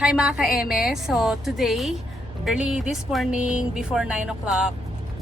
Hi mga ka-eme! So today, early this morning, before 9 o'clock,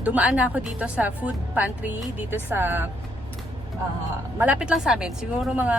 dumaan na ako dito sa food pantry, dito sa, ah, malapit lang sa amin, siguro mga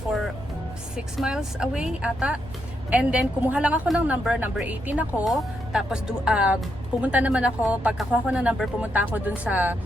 4, 6 miles away ata. And then kumuha lang ako ng number, number 18 ako, tapos du, ah, pumunta naman ako, pagkakuha ko ng number, pumunta ako dun sa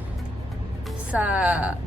sa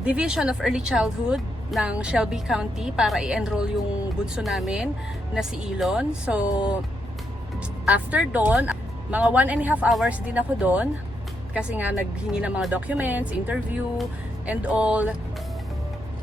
Division of Early Childhood ng Shelby County para i-enroll yung bunso namin na si Elon. So, after doon, mga one and a half hours din ako doon kasi nga naghingi ng mga documents, interview, and all.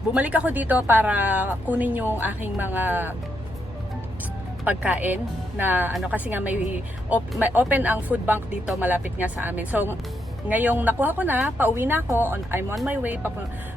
Bumalik ako dito para kunin yung aking mga pagkain na ano kasi nga may, op- may open ang food bank dito malapit nga sa amin. So ngayong nakuha ko na, pauwi na ako, on, I'm on my way pa,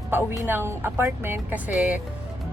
pauwi ng apartment kasi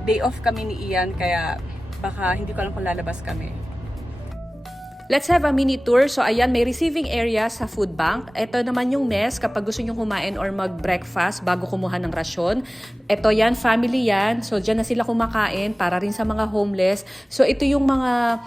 day off kami ni Ian kaya baka hindi ko alam kung lalabas kami. Let's have a mini tour. So ayan, may receiving area sa food bank. Ito naman yung mess kapag gusto nyo kumain or mag-breakfast bago kumuha ng rasyon. Ito yan, family yan. So dyan na sila kumakain para rin sa mga homeless. So ito yung mga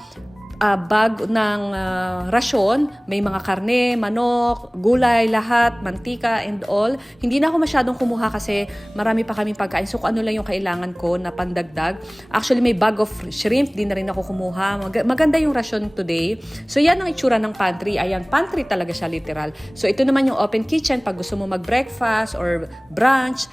ah, bag ng ah, rasyon. May mga karne, manok, gulay, lahat, mantika and all. Hindi na ako masyadong kumuha kasi marami pa kaming pagkain. So kung ano lang yung kailangan ko na pandagdag. Actually may bag of shrimp din na rin ako kumuha. Mag- maganda yung rasyon today. So yan ang itsura ng pantry. Ayan, pantry talaga siya literal. So ito naman yung open kitchen pag gusto mo mag-breakfast or brunch.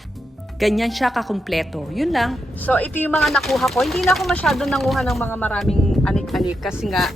Ganyan siya kakumpleto. Yun lang. So, ito yung mga nakuha ko. Hindi na ako masyado nanguha ng mga maraming anik-anik kasi nga,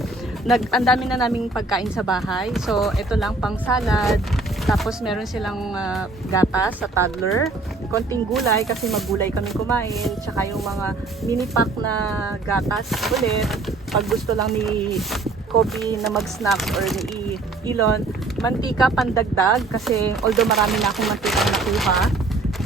nag, ang dami na naming pagkain sa bahay. So, ito lang pang salad. Tapos, meron silang ah, gatas sa toddler. Konting gulay kasi maggulay kami kumain. Tsaka yung mga mini pack na gatas ulit. Pag gusto lang ni Kobe na mag-snack or ni Elon. Mantika pandagdag kasi although marami na akong mantikang nakuha.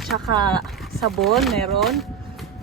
Tsaka sabon meron.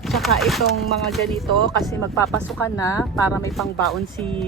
Tsaka itong mga ganito kasi magpapasukan na para may pangbaon si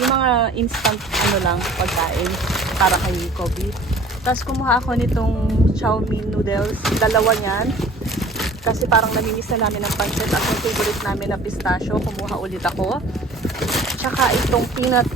yung mga instant ano lang pagkain para kay Kobe. Tapos kumuha ako nitong chow mein noodles, dalawa niyan. Kasi parang namimiss na namin ng pancit at yung favorite namin na pistachio, kumuha ulit ako. Tsaka itong peanut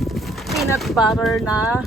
peanut butter na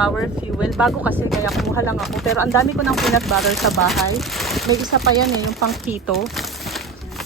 power fuel. Bago kasi kaya kumuha lang ako. Pero ang dami ko ng peanut butter sa bahay. May isa pa yan eh, yung pang keto.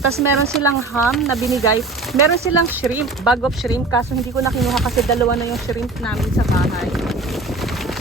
Tapos meron silang ham na binigay. Meron silang shrimp, bag of shrimp. Kaso hindi ko na kinuha kasi dalawa na yung shrimp namin sa bahay.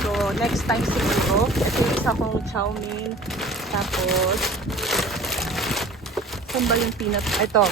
So next time siguro. Ito yung isa kong chow mein. Tapos, saan ba yung peanut? Ito.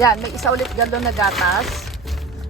Yan, may isa ulit galon na gatas.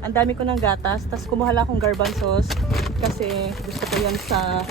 Ang dami ko ng gatas. Tapos kumuha lang akong garbanzos kasi gusto ko yan sa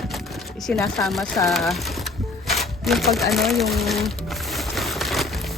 isinasama sa yung pag ano, yung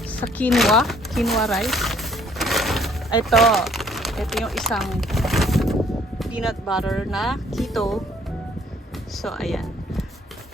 sa quinoa, quinoa rice. Ito, ito yung isang peanut butter na keto. So, ayan.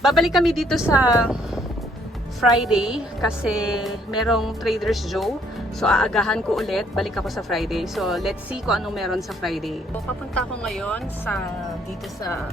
Babalik kami dito sa Friday kasi merong Traders Joe. So aagahan ko ulit, balik ako sa Friday. So let's see kung anong meron sa Friday. So, papunta ako ngayon sa dito sa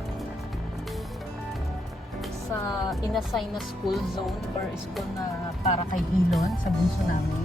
sa inassign na school zone or school na para kay Elon sa bunso namin.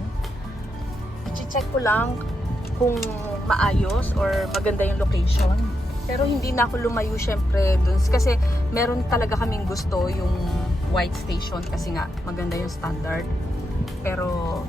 I-check ko lang kung maayos or maganda yung location. Pero hindi na ako lumayo syempre dun. Kasi meron talaga kaming gusto yung white station kasi nga maganda yung standard. Pero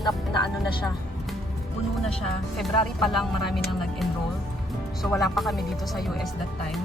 na, na ano na siya, puno na siya. February pa lang marami nang nag-enroll. So wala pa kami dito sa US that time.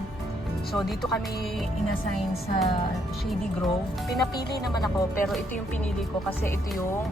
So dito kami inassign sa Shady Grove. Pinapili naman ako pero ito yung pinili ko kasi ito yung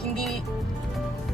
hindi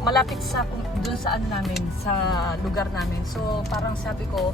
malapit sa dun sa ano namin sa lugar namin. So parang sabi ko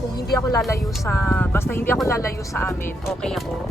kung hindi ako lalayo sa basta hindi ako lalayo sa amin, okay ako.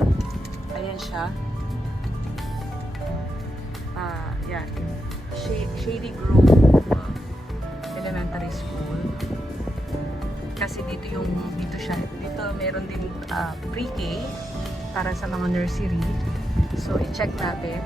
Ayan siya. Ah, yan. Sh- Shady Grove uh, Elementary School. Kasi dito yung dito siya. Dito meron din ah, pre-K para sa mga nursery. So i-check natin.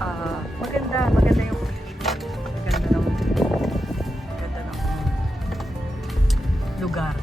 Ah, maganda, maganda yung maganda ng maganda ng lugar.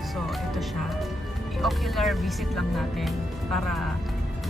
So ito siya. I-ocular visit lang natin para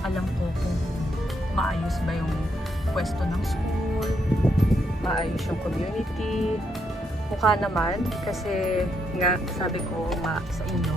alam ko kung maayos ba yung pwesto ng school, maayos yung community. Mukha naman, kasi nga, sabi ko nga sa inyo,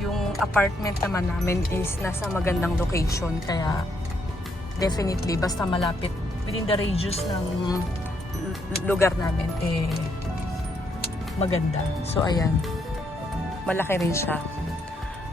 yung apartment naman namin is nasa magandang location, kaya definitely, basta malapit within the radius ng lugar namin, eh, maganda. So, ayan. Malaki rin siya.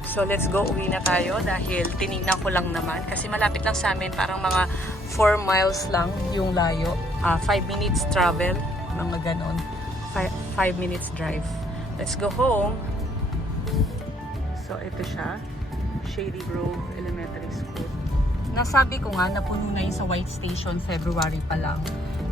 So, let's go. Uwi na tayo dahil tinignan ko lang naman. Kasi malapit lang sa amin. Parang mga 4 miles lang yung layo. 5 minutes travel. Mga ganon. 5 minutes drive. Let's go home. So, ito siya. Shady Grove Elementary School. Nasabi ko nga na puno na yun sa White Station February pa lang.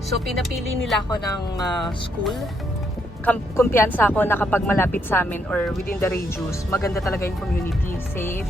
So, pinapili nila ako ng ah, school kumpiyansa ako na kapag malapit sa amin or within the radius, maganda talaga yung community, safe.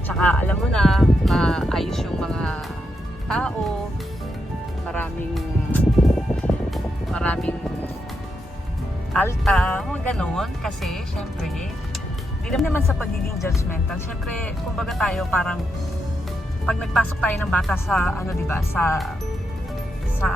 Tsaka alam mo na, maayos yung mga tao, maraming maraming alta, mga ganon. Kasi, syempre, hindi naman sa pagiging judgmental. Syempre, kumbaga tayo parang pag nagpasok tayo ng bata sa ano 'di ba sa sa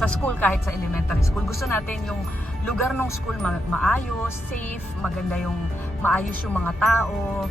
sa school kahit sa elementary school gusto natin yung lugar ng school ma- maayos, safe, maganda yung maayos yung mga tao.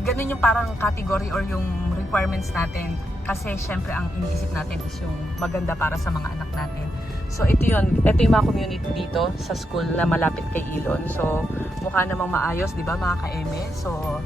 Ganun yung parang category or yung requirements natin kasi syempre ang iniisip natin is yung maganda para sa mga anak natin. So ito yun, ito yung mga community dito sa school na malapit kay Ilon. So mukha namang maayos, 'di ba, mga ka-eme? So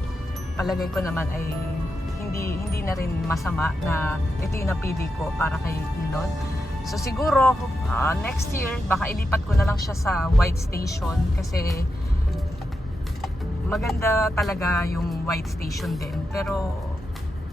palagay ko naman ay hindi hindi na rin masama na ito yung napili ko para kay Ilon. So siguro ah, next year baka ilipat ko na lang siya sa White Station kasi maganda talaga yung White Station din. Pero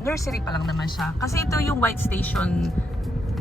nursery pa lang naman siya. Kasi ito yung White Station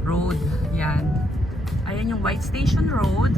Road. Yan. Ayan yung White Station Road.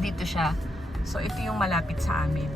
Dito siya. So ito yung malapit sa amin.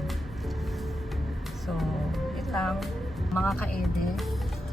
So, yun lang. Mga ka-ede.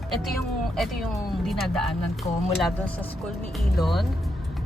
Ito yung, ito yung dinadaanan ko mula doon sa school ni Ilon.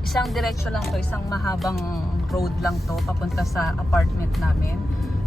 Isang diretsyo lang to, isang mahabang road lang to, papunta sa apartment namin.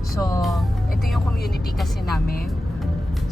So, ito yung community kasi namin.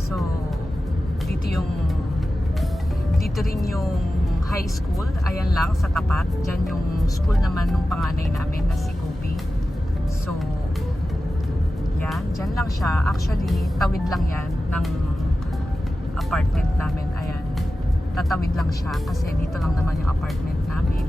So, dito yung, dito rin yung high school. Ayan lang, sa tapat. Diyan yung school naman nung panganay namin na si Kobe. So, yan, dyan lang siya. Actually, tawid lang yan ng apartment namin. Ayan. Tatawid lang siya kasi dito lang naman yung apartment namin.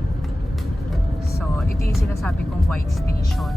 So, ito yung sinasabi kong white station.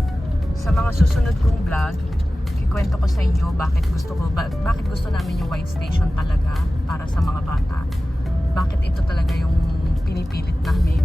Sa mga susunod kong vlog, kikwento ko sa inyo bakit gusto ko ba, bakit gusto namin yung white station talaga para sa mga bata. Bakit ito talaga yung pinipilit namin.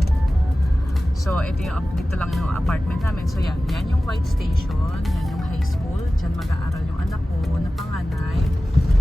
So, ito yung dito lang yung apartment namin. So, yan. Yan yung white station. Yan yung high school. Diyan mag-aaral yung anak ko na panganay.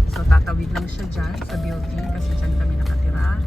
So, tatawid lang siya dyan sa building kasi dyan kami nakatira.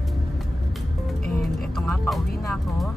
And ito nga, pauwi na ako.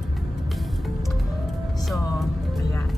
So, ayan.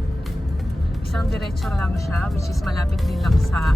Isang diretso lang siya, which is malapit din lang sa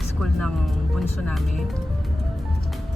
school ng bunso namin.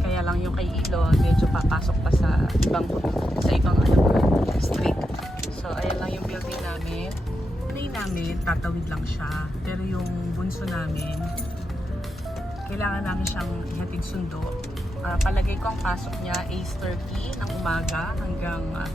Kaya lang yung kay Ilon, medyo papasok pa sa ibang sa ibang ano, street. So, ayan lang yung building namin. Play namin, tatawid lang siya. Pero yung bunso namin, kailangan namin siyang ihatid sundo. Ah, palagay ko ang pasok niya 8.30 ng umaga hanggang ah,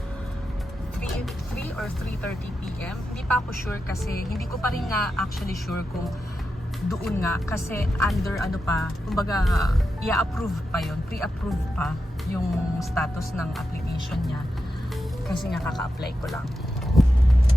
3, 3 or 3.30 p.m. Hindi pa ako sure kasi hindi ko pa rin nga actually sure kung doon nga kasi under ano pa, kumbaga i-approve pa yon pre-approve pa yung status ng application niya kasi nga kaka-apply ko lang.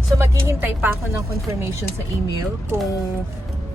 So maghihintay pa ako ng confirmation sa email kung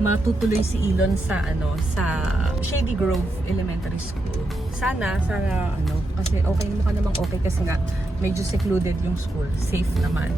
matutuloy si Elon sa ano sa Shady Grove Elementary School. Sana sana ano kasi okay mukha namang okay kasi nga medyo secluded yung school, safe naman.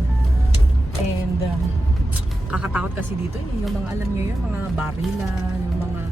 And um, kakatakot kasi dito eh, yung mga alam niyo yun, mga barilan, yung mga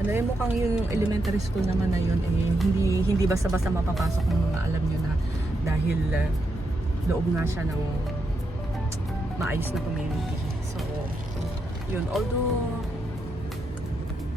ano yung mukhang yung elementary school naman na yun eh hindi hindi basta-basta mapapasok ng mga alam niyo na dahil uh, loob nga siya ng maayos na community. So, yun. Although,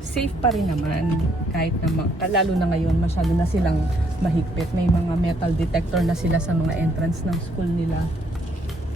safe pa rin naman kahit na lalo na ngayon masyado na silang mahigpit may mga metal detector na sila sa mga entrance ng school nila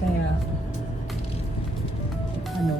kaya ano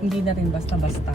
hindi na rin basta-basta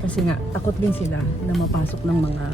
kasi nga takot din sila na mapasok ng mga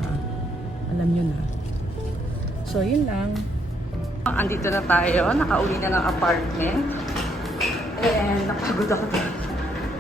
alam nyo na So, yun lang. Andito na tayo. Nakauwi na ng apartment. And napagod ako.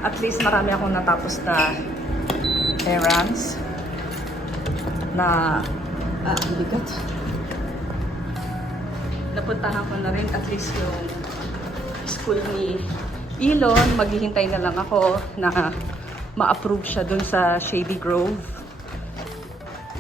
At least marami akong natapos na errands na ah, bigat. Napuntahan ko na rin at least yung school ni Elon. Maghihintay na lang ako na ma-approve siya dun sa Shady Grove.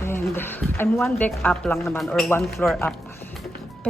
And I'm one deck up lang naman or one floor up.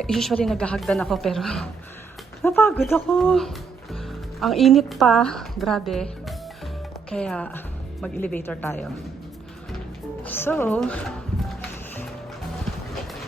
Usually naghahagdan ako pero napagod ako. Ang init pa. Grabe. Kaya mag-elevator tayo. So,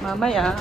mamaya,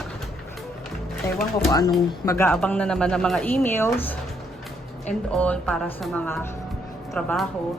ewan ko kung anong mag-aabang na naman ng mga emails and all para sa mga trabaho.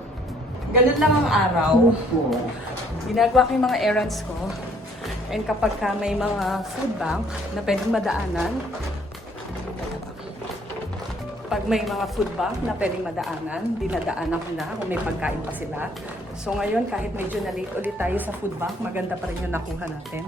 Ganun lang ang araw. Ginagawa ko yung mga errands ko. And kapag ka may mga food bank na pwedeng madaanan, may mga food bank na pwedeng madaanan, dinadaanan ko na kung may pagkain pa sila. So ngayon, kahit medyo na late ulit tayo sa food bank, maganda pa rin yung nakuha natin.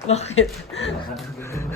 Bakit?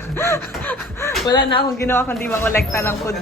Wala na akong ginawa kundi mangolekta ng food.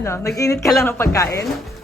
ano, nag-init ka lang ng pagkain?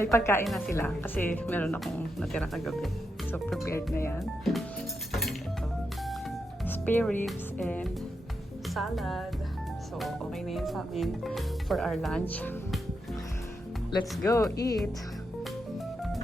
May pagkain na sila kasi meron akong natira kagabi. So, prepared na yan. Ito. Spare ribs and salad. So, okay na yun sa amin for our lunch. Let's go eat!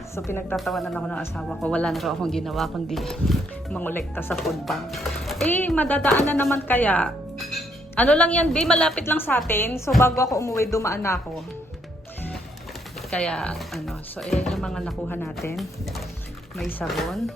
So, pinagtatawanan ako ng asawa ko. Wala na raw akong ginawa kundi mangolekta sa food bank. Eh, madadaan na naman kaya. Ano lang yan, babe, malapit lang sa atin. So, bago ako umuwi, dumaan na ako. Kaya, ano, so, eh, yung mga nakuha natin. May sabon,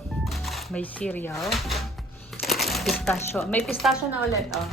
may cereal, pistachio. May pistachio na ulit, oh.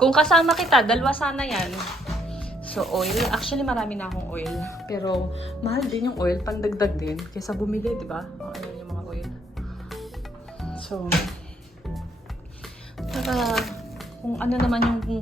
Kung kasama kita, dalawa sana yan. So, oil. Actually, marami na akong oil. Pero, mahal din yung oil. Pandagdag din. Kaysa bumili, di ba? O, ayan yung mga oil. So, para kung ano naman yung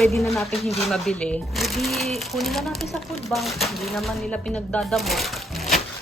pwede na natin hindi mabili, hindi kunin na natin sa food bank. Hindi naman nila pinagdadamo.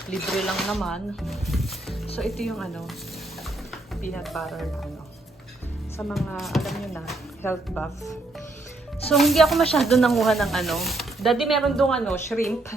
Libre lang naman. So, ito yung ano, peanut butter ano. Sa mga, alam nyo na, health buff. So, hindi ako masyado nanguha ng ano. Daddy, meron dong ano, shrimp.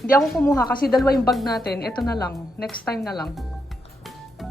Hindi ako kumuha kasi dalawa yung bag natin. Ito na lang. Next time na lang.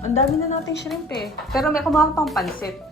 Ang dami na nating shrimp eh. Pero may kumuha pang pansit.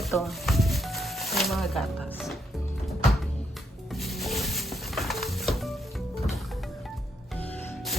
Ito. Yung mga gatas.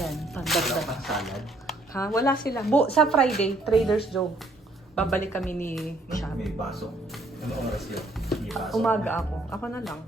Yan, pandagdag. salad. Ha? Wala sila. Bu sa Friday, Traders Joe. Babalik kami ni Shab. May baso. Ano oras yun? May baso. Umaga ako. Ako na lang.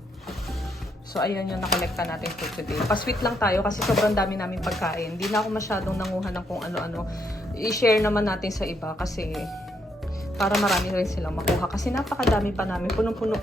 So, ayan yung nakolekta natin for today. Pa-sweet lang tayo kasi sobrang dami namin pagkain. Hindi na ako masyadong nanguha ng kung ano-ano. I-share naman natin sa iba kasi para marami rin silang makuha. Kasi napakadami pa namin. Punong-puno.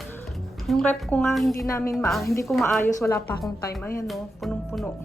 Yung rep ko nga, hindi namin ma hindi ko maayos. Wala pa akong time. Ayan o, punong-puno.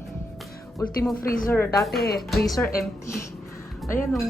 Ultimo freezer. Dati, freezer empty. Ayan o.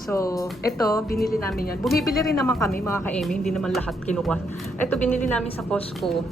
So, ito, binili namin yan. Bumibili rin naman kami, mga ka-Amy. Hindi naman lahat kinukuha. Ito, binili namin sa Costco.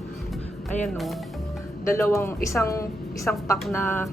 Ayan o. Dalawang, isang, isang pack na,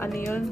ano yun?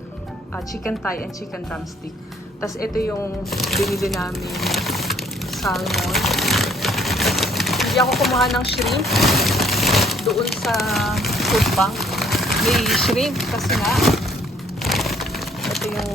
Ah, chicken thigh and chicken drumstick. Tapos, ito yung binili namin salmon. Hindi ako kumuha ng shrimp doon sa food bank. May shrimp kasi nga. Ito yung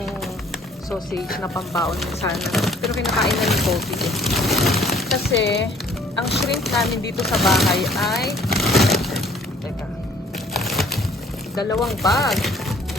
sausage na pambaon sana. Pero kinakain na ni Kobe. Kasi, ang shrimp namin dito sa bahay ay Teka. Dalawang bag.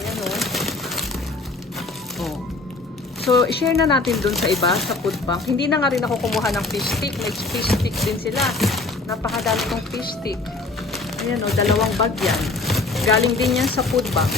Ayan o. Oh. So, share na natin dun sa iba, sa food bank. Hindi na nga rin ako kumuha ng fish stick. May fish stick din sila. Napakadami kong fish stick. Ayan o, dalawang bag yan. Galing din yan sa food bank.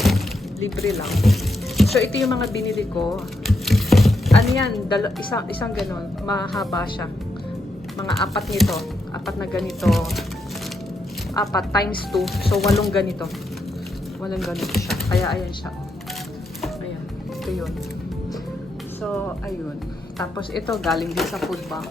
Libre lang. So, ito yung mga binili ko. Ano yan? Dalo, isang, isang ganon. Mahaba siya. Mga apat nito. Apat na ganito. Apat times 2. So, walong ganito. Walang ganito siya. Kaya, ayan siya. Ayan. Ito yun. So, ayun. Tapos, ito galing din sa food bank.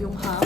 Yung half.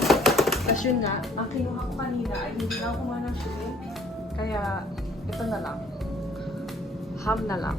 Tapos yun nga, ang kinuha ko kanina ay hindi kumuha ng shrimp. Kaya, ito na lang. Ham na lang.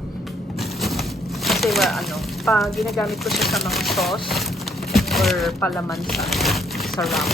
Kasi wa, ano, pa ginagamit ko siya sa mga sauce or palaman sa, sa wrap.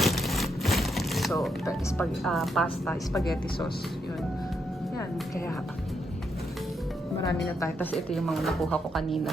So, pa- spag, ah, pasta, spaghetti sauce. Yun. Yan, kaya marami na tayo. Tapos ito yung mga nakuha ko kanina.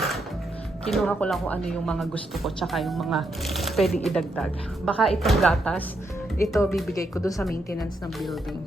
Kinuha ko lang kung ano yung mga gusto ko tsaka yung mga pwedeng idagdag. Baka itong gatas, ito bibigay ko dun sa maintenance ng building.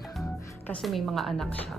Kasi may mga anak siya.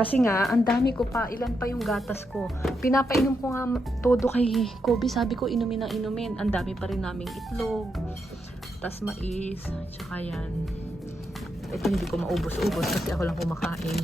Kasi nga, ang dami ko pa, ilan pa yung gatas ko. Pinapainom ko nga todo kay Kobe. Sabi ko, inumin na inumin. Ang dami pa rin naming itlog. tas mais. Tsaka yan. Ito hindi ko maubos-ubos kasi ako lang kumakain.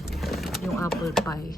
Yung apple pie.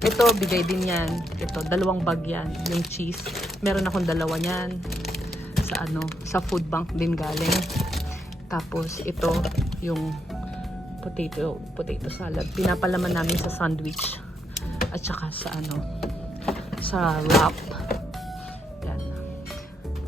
Ito, bigay din yan. Ito, dalawang bag yan. Yung cheese. Meron akong dalawa niyan. Sa ano, sa food bank din galing. Tapos, ito, yung potato, potato salad. Pinapalaman namin sa sandwich. At saka sa ano, sa wrap. Yan.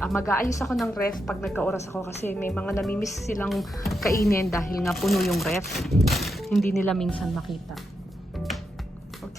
Ah, mag-aayos ako ng ref pag nagka-oras ako kasi may mga namimiss silang kainin dahil nga puno yung ref. Hindi nila minsan makita.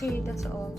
Okay, that's all.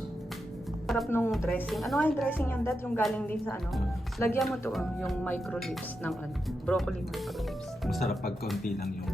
Sarap nung dressing. Ano nga yung dressing yan, Dad? Yung galing din sa ano? Lagyan mo to, ah, yung micro lips ng ano, broccoli micro lips. Masarap pag konti lang yung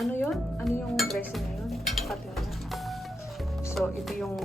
Ano yun? Ano yung dressing na yun? Pati na. So, ito yung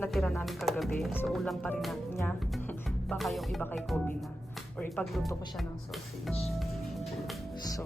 natira namin kagabi. So, ulam pa rin na niya. Baka yung iba kay Kobe na. Or ipagluto ko siya ng sausage. So,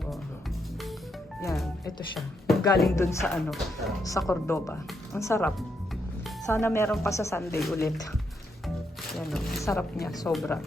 yan. Ito siya. Galing dun sa ano, sa Cordoba. Ang sarap. Sana meron pa sa Sunday ulit. Yan o. Sarap niya. Sobra.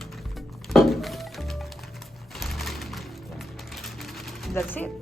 That's it.